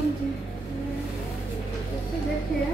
तो देखिए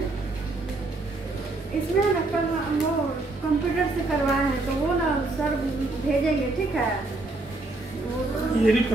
इसमें ना कल वो कंप्यूटर से करवाए हैं तो वो ना सर भेजेंगे ठीक है? एडिट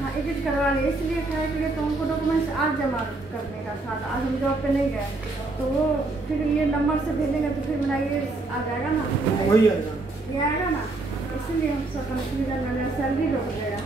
हाँ एडिट करवा लिए। इसलिए क्या है कि तो हमको डॉक्यूमेंट्स आज जमा करने का था तो आज हम जॉब पे नहीं गए। तो वो फिर ये नंबर से भेजेंगे तो फिर मेरा ये आ जाएगा ना? वही आएगा ये आएगा ना? इसलिए हम सब कंफ्यूजन मेरा सैलरी रोक देगा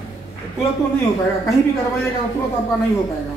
तुरंत तो नहीं हो पाएगा कहीं भी करवाइएगा तो तुरंत आपका नहीं हो पाएगा।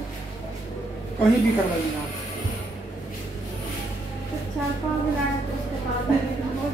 कहीं भी करवाइएगा आप दिन हो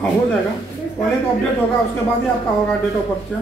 हाँ जाएगा। पहले तो अपडेट होगा, उसके बाद ही आपका होगा डेट ऑफ़ बर्थ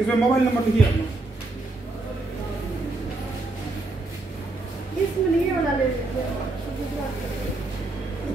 इसमें मोबाइल नंबर लिखिए अपना।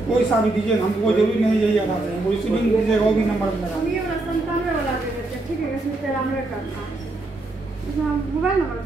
कोई सा भी दीजिए हमको कोई ज़रूरी नहीं यही आधार है। कोई सिबिंग दीजिएगा, वो भी नंबर मिलेगा मोबाइल नंबर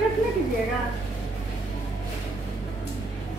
रखने कीजिएगा।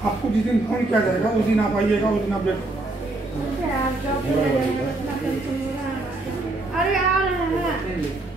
आपको जिस दिन फ़ोन किया जाएगा उस दिन आप आइएगा उस दिन अपडेट होगा आप है। अरे रहे हैं।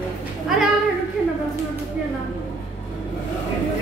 अरे आ रहे रुकिए ना दस मिनट रुकिए ना। है ना,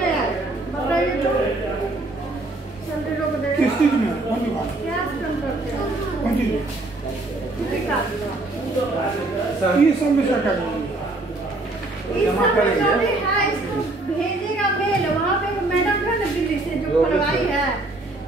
है। तो। किस चीज़ में कौन सी बात? कैश कम करते हैं कौन चीज़ ये सब में क्या करेंगे है? इसको भेजेगा मेल। वहाँ पे वो मैडम है ना दिल्ली से जो खुलवाई है।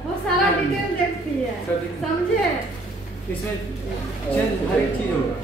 वो सारा डिटेल देखती है। इसमें चेंज हर एक चीज़ होगा।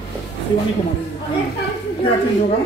शिवानी कुमारी क्या चेंज होगा?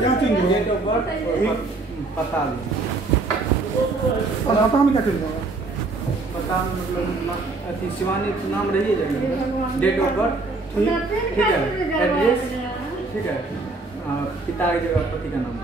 क्या चेंज होगा? डेट ऑफ़ बर्थ पता और पता में क्या चेंज होगा? पता मतलब शिवानी नाम रहिए जाएगा। डेट ऑफ़ बर्थ ठीक। है? एड्रेस। ठीक है? पिता की जगह पति का नाम।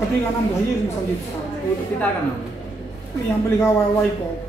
पति का नाम इसमें संदीप वो तो पिता का नाम। है तो यहाँ पे लिखा हुआ है वाइफ ऑफ़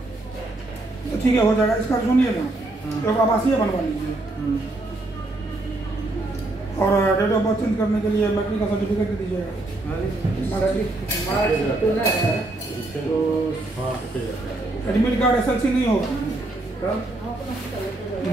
तो ठीक है हो जाएगा। इसका सुनिए ना? एक आवासीय बनवा लीजिए। हम्म। और डेट ऑफ़ बर्थ चेंज करने के लिए लकड़ी का सर्टिफिकेट दे दीजिएगा तो है तो एडमिट कार्ड एस नहीं होगा। कब?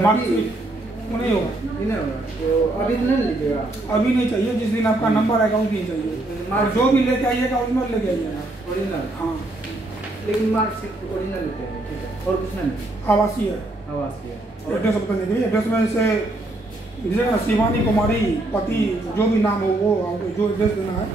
मार्कशीट वो नहीं होगा। नहीं होगा। तो अभी नहीं लीजिएगा। अभी नहीं चाहिए जिस दिन आपका नंबर आएगा उस दिन चाहिए। और जो भी लेके आइएगा ओरिजिनल लेके आइएगा। ओरिजिनल हाँ। लेकिन मार्कशीट ओरिजिनल लेते हैं? और कुछ नहीं। आवासीय। आवासीय एड्रेस बता दीजिए एड्रेस में से शिवानी कुमारी पति जो भी नाम हो वो आपको जो एड्रेस देना है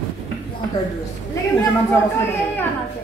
यहाँ का एड्रेस लेकिन नाम से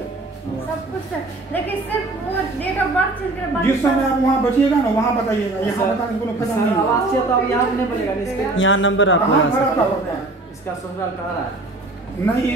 सब कुछ लेकिन सिर्फ़ वो डेट ऑफ़ बर्थ चेंज जिस समय आप वहाँ बचिएगा ना वहाँ बताइएगा। यहाँ बताने से फ़ायदा नहीं होगा तो अब यहाँ नहीं बनेगा यहाँ नंबर सकते आपका पड़ता है। इसका ससुराल कहाँ रहा है? नहीं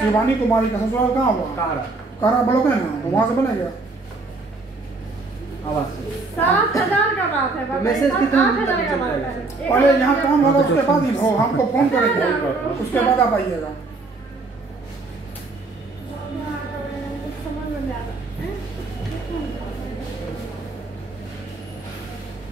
शिवानी कुमारी का ससुराल कहाँ हुआ? कहाँ रहा? कारा ब्लॉक है। ना वहाँ से बनेगा। सात हज़ार का बात है तो मैसेज कितना है? पहले यहाँ काम होगा उसके बाद ही हो हमको फ़ोन करेंगे। उसके बाद आप आइएगा?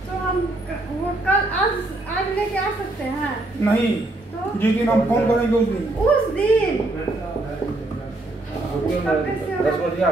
तो हम कल आज आज लेके आ सकते हैं। नहीं तो जिस दिन हम फ़ोन करेंगे उस दिन। उस दिन।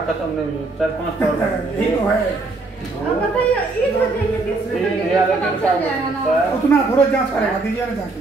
खत्म नहीं चार पाँच तो है। अब बताइए ईद हो उतना थोड़े जाँच करेगा दीजिए ना जाके।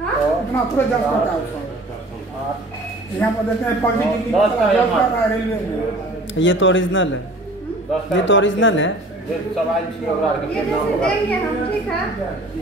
हाँ? उतना थोड़े जाँच करता है। उसका। यहाँ पर देते हैं दस का जॉब कर रहा है रेलवे। में ये तो ओरिजिनल है। ये तो ओरिजिनल है। जे सवाल छी ओकरा आर ये जैसे देंगे हम ठीक है?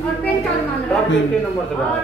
और पेन कार्ड मांग रहे सब हैं के नंबर से और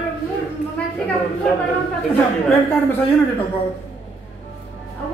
मैट्रिक का मूल प्रमाण अच्छा कार्ड में सही है ना डेट ऑफ़ बर्थ?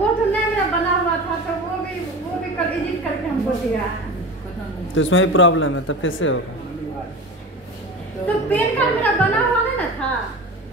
वो तो नहीं मेरा बना हुआ था तो वो भी वो भी कल एडिट करके हमको दिया है। तो इसमें भी प्रॉब्लम है तब कैसे होगा? तो पेन कार्ड मेरा बना हुआ नहीं ना था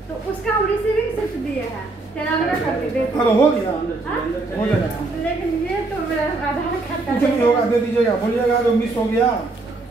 तो उसका हम रिसीविंग सिर्फ़ दिए हैं। तिरानवे करके दे हाँ तो हो गया। हाँ? हो जाएगा। लेकिन ये तो मेरा आधार कार्ड कुछ नहीं होगा दे दीजिएगा। बोलिएगा जो मिस हो गया।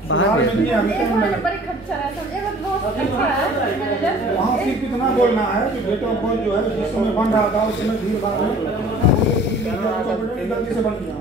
सुधार में एक टाइम वाला लगेगा बड़ी खच्चर है सब एक बहुत अच्छा है। वहाँ सिर्फ़ इतना बोलना है कि ऑफ़ बर्थ जो है जिस समय बन रहा था उस समय भीड़ भाड़ में गलती से बन गया।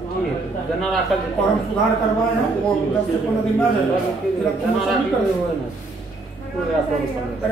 और हम सुधार करवाए हैं वो दस से पंद्रह दिन में फिर आप सबमिट कर देंगे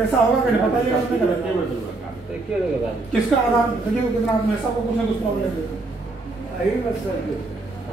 ऐसा होगा कि बताइएगा नहीं करेंगे किसका आधार देखिए तो कितना आदमी है, सबको कुछ ना कुछ प्रॉब्लम है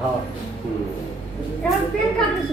हाँ।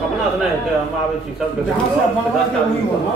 अपना से नहीं थे हम आवे छी सब जहाँ से आप के वही होगा।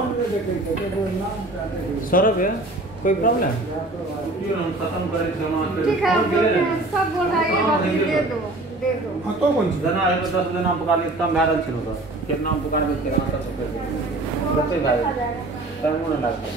सौरभ है कोई प्रॉब्लम हम खत्म करे जमा ठीक है हैं? सब बोल रहा है दे दो। हाँ तो कौन सी? जना है दस दिन हम पुकार लिए कम भैरल छिनो तो। कितना हम पुकार में कितना कर सकते बच्चे भाई टाइम होने लगता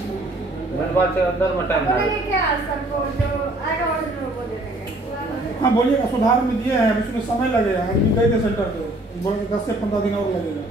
मेरे बात से अंदर में टाइम बोलेंगे है क्या सर को जो आएगा और जो वो दे देंगे हाँ। बोलिएगा सुधार में दिए हैं इसमें समय लगेगा। आदमी गए थे सेंटर पे। बोले कि दस से पंद्रह दिन और लगेगा।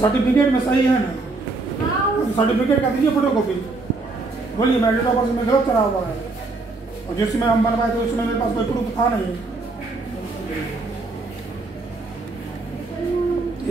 सर्टिफिकेट में सही है ना? हाँ। सर्टिफिकेट का दीजिए फ़ोटो कॉपी बोलिए मैं डेट ऑफ़ बर्थ में गलत चला हुआ है। और जिस समय हम बनवाए थे उस समय मेरे पास कोई प्रूफ था नहीं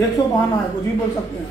एक सौ बहाना है कुछ भी बोल सकते हैं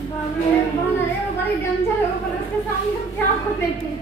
बोलेंगे?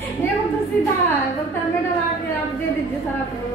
ये वो तो सीधा है, बोलता है, मैडम आके आप दे दीजिए सर आपको।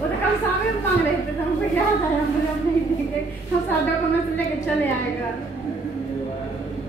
वो तो कल सामने में मांग रहे थे, तो हमको याद आया, हम बोले, अब नहीं देंगे। हम सारा डॉक्यूमेंट लेके चले आएगा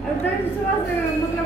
अब तो सुबह से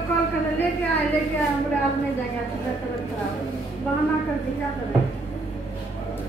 कॉल कर लेके आए लेके आए बोले आप नहीं जाएँगे आपकी तबीयत खराब है। बहाना करके क्या करें?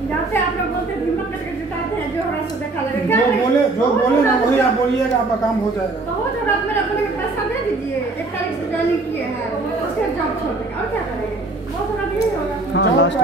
जाते आप लोग बोलते हैं, हिम्मत करके जुटाते हैं जो सो देखा लगेगा क्या जो बोले जो बोले ना वही आप बोलिएगा आपका काम हो जाएगा। बहुत हो रहा मेरा कि पैसा दे दीजिए एक तारीख से ज्वाइनिंग किए हैं उसके जॉब छोड़ देंगे और क्या करेंगे? बहुत हो यही होगा हाँ। लास्ट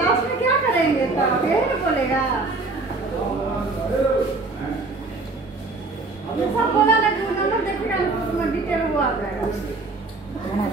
लास्ट में क्या करेंगे? तब यही बोलेगा ये सब बोला ना कि वो नंबर देखिएगा ना, उसमें डिटेल वो आ जाएगा हाँ,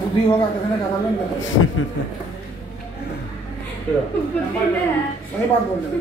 बुद्धि होगा देखने का आनंद है। बुद्धि में है। सही बात बोल रहे हैं।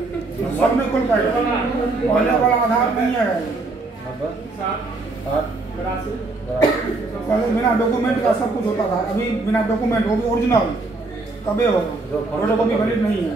सब में खुल पाएगा पहले वाला आधार नहीं है। पहले बिना डॉक्यूमेंट का सब कुछ होता था। अभी बिना डॉक्यूमेंट वो भी ओरिजिनल कबे होगा? फ़ोटो कॉपी वैलिड नहीं है।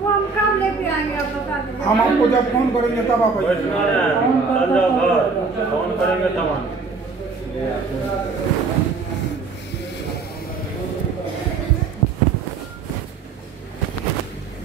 वो हम कब लेके आएँगे आप बता दीजिए। हम आपको जब फ़ोन करेंगे तब आप फ़ोन करेंगे तब हम।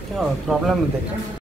क्या प्रॉब्लम देख